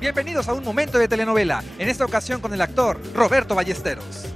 Bienvenidos a un momento de telenovela, en esta ocasión con el actor Roberto Ballesteros.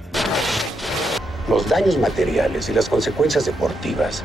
Los daños materiales y las consecuencias deportivas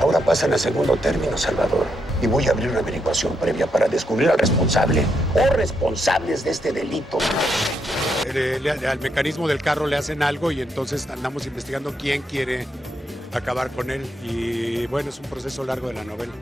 ahora pasan a segundo término, Salvador. Y voy a abrir una averiguación previa para descubrir al responsable o responsables de este delito. Le- le- al mecanismo del carro le hacen algo y entonces andamos investigando quién quiere acabar con él. Y bueno, es un proceso largo de la novela.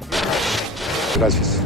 Gracias.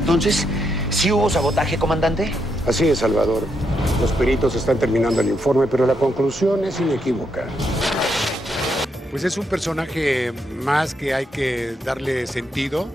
Entonces, ¿sí hubo sabotaje, comandante? Así es, Salvador. Los peritos están terminando el informe, pero la conclusión es inequívoca. Pues es un personaje más que hay que darle sentido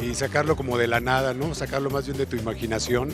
y sacarlo como de la nada, ¿no? Sacarlo más bien de tu imaginación.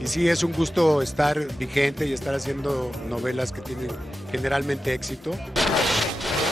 Y sí, es un gusto estar vigente y estar haciendo novelas que tienen generalmente éxito.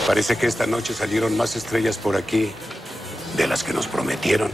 Parece que esta noche salieron más estrellas por aquí de las que nos prometieron.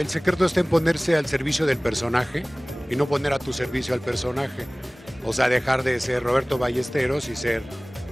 El secreto está en ponerse al servicio del personaje y no poner a tu servicio al personaje. O sea, dejar de ser Roberto Ballesteros y ser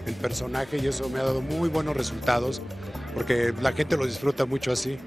el personaje y eso me ha dado muy buenos resultados porque la gente lo disfruta mucho así.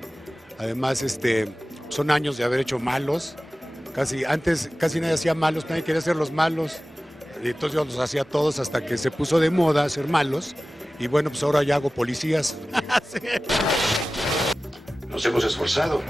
Además, este, son años de haber hecho malos. Casi, antes casi nadie hacía malos, nadie quería ser los malos. Y entonces yo los hacía todos hasta que se puso de moda ser malos. Y bueno, pues ahora ya hago policías. Nos hemos esforzado.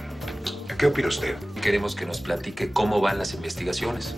¿Qué opina usted? Queremos que nos platique cómo van las investigaciones.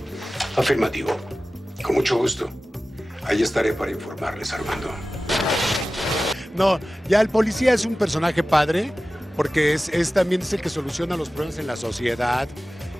Afirmativo. Con mucho gusto. Ahí estaré para informarles, Armando. No, ya el policía es un personaje padre, porque es, es también es el que soluciona los problemas en la sociedad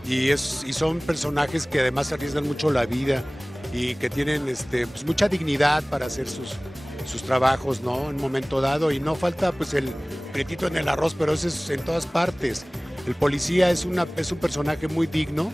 y, es, y son personajes que además arriesgan mucho la vida y que tienen este, pues, mucha dignidad para hacer sus, sus trabajos, ¿no? En un momento dado y no falta pues el prietito en el arroz, pero eso es en todas partes. El policía es, una, es un personaje muy digno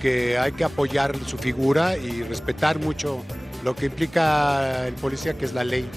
que hay que apoyar su figura y respetar mucho lo que implica el policía, que es la ley.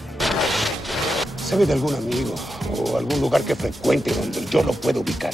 ¿Sabe de algún amigo o algún lugar que frecuente donde yo lo pueda ubicar?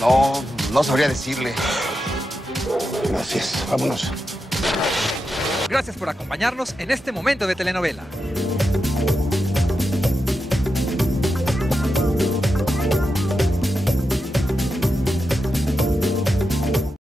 No, no sabría decirle. Gracias. Vámonos. Gracias por acompañarnos en este momento de telenovela.